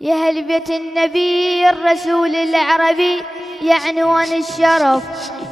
يا هل بيت النبي الرسول العربي يا عنوان الشرف.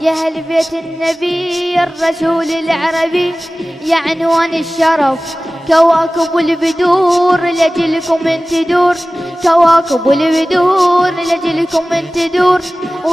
يا هل بيت النبي الرسول العربي يا عنوان الشرف. كواكب البدور لجلكم من تدور كواكب البدور لجلكم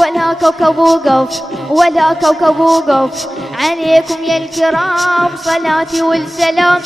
ولا كوكب وقف ولا كوكب وقف عليكم يا الكرام صلاتي والسلام.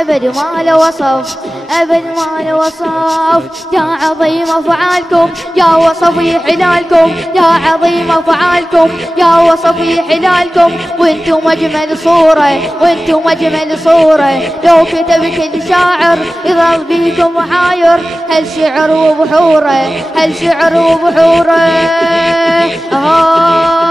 أبد ما له وصف أبد ما له وصف. يا عظيم أفعالكم يا وصفي حلالكم يا عظيم أفعالكم يا وصفي حلالكم وأنتم أجمل صورة وأنتم أجمل صورة. لو كتب كل شاعر يظل بيكم محاير هل شعر وبحوره؟ هل شعر وبحوره؟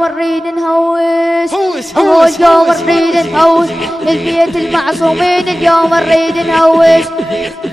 اليوم نريد نهوس هوس، اليوم نريد نهوس البيت المعصومين اليوم نريد نهوس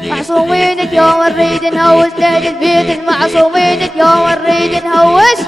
معصومين اليوم نريد نهوس ليل البيت المعصومين اليوم نريد نهوس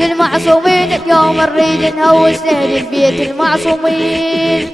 المعصومين اليوم نريد نهوس ليل البيت المعصومين.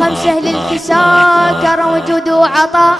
خمسة للكساء كرم وجود وعطاء.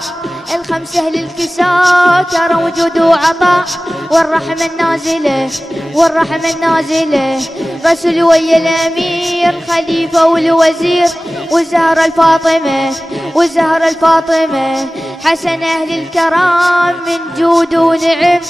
الخمسة للكساء كرم وجود وعطاء. والرحمة النازلة والرحمة النازلة. رسول ويا الأمير خليفة والوزير. وزهرة الفاطمة وزهرة الفاطمة. حسن أهل الكرام من جود ونعم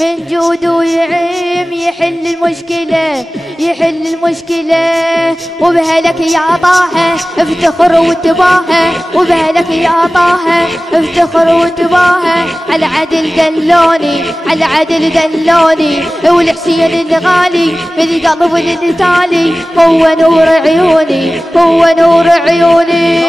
من جود ونعم. يحل المشكلة يحل المشكلة. وبهلك يا طه افتخر واتباهه وبهلك يا طه افتخر واتباهه على عدل دلوني على عدل دلوني. والحسين الغالي بالقلب التالي هو نور عيوني هو نور عيوني.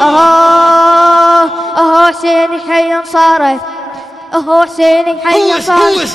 أها أها حسين حي صارت. اهو حسين حي صار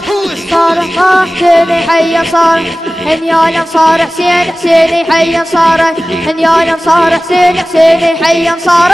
صار آه حسين حي صار. هنيالا صار حسين حسين حي صار هنيالا صار حسين حسين حي صار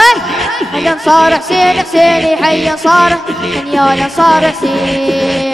حسين حسين حي صار هنيالا صار حسين.